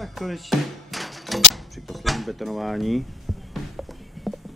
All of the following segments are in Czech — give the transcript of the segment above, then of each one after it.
Tak konečně. Při posledním betonování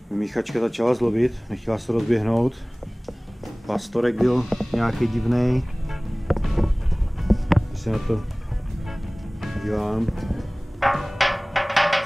míchačka začala zlobit, nechtěla se rozběhnout. Pastorek byl nějaký divný. Když se na to dívám,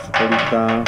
se to lítá.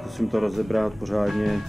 Zkusím to rozebrat pořádně.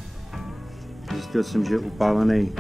Zjistil jsem, že je upálený.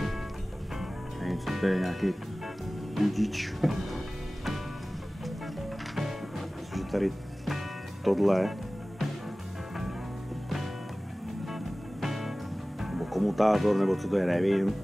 Nevím, co to je, nějaký budič. Tady tohle. Nebo komutátor, nebo co to je, nevím.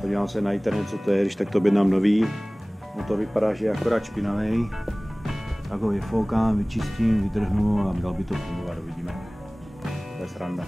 Podívám se na internet, co to je, když tak to objednám nový. Motor vypadá, že je akorát špinavý. Tak ho vyfoukám, vyčistím, vydrhnu a měl by to fungovat, uvidíme. To je sranda.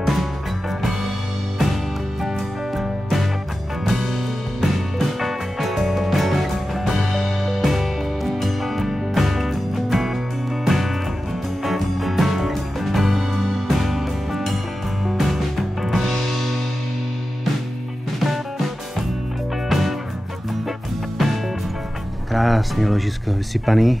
Krásný ložisko vysypaný.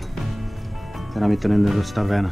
Teda mi to nedostal ven.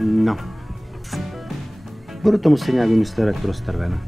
No. Budu to muset nějak vymyslet, jak to dostat ven.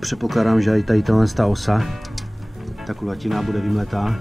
Předpokládám, že i tady tahle ta osa, ta kulatina bude vymletá.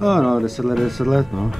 No, no, 10 let, 10 let, no.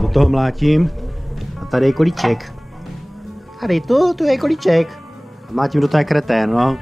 Do toho mlátím. A tady je kolíček. Tady, tu, tu je kolíček. A mlátím do té kretén, no.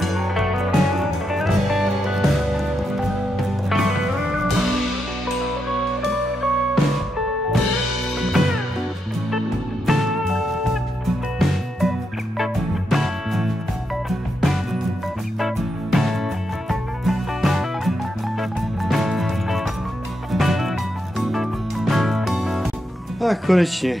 Konečně.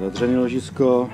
Zadřený ložisko.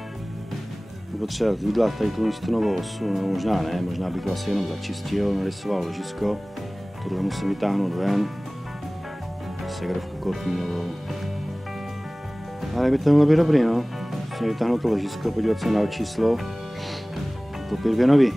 Potřeba vydělat tady tu tu novou osu, no možná ne, možná bych asi jenom začistil, narysoval ložisko. Tohle musím vytáhnout ven. Segrovku kotmínovou. Ale by to mělo být dobrý, no. Musím vytáhnout to ložisko, podívat se na číslo. Kopit dvě nový.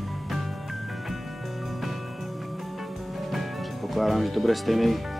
Předpokládám, že to bude stejný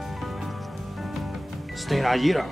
Stejná díra.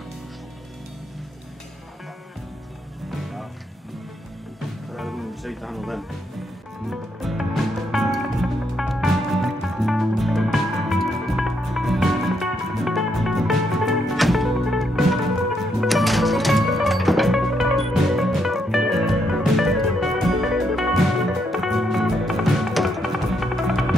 Právě musím vytáhnout ven.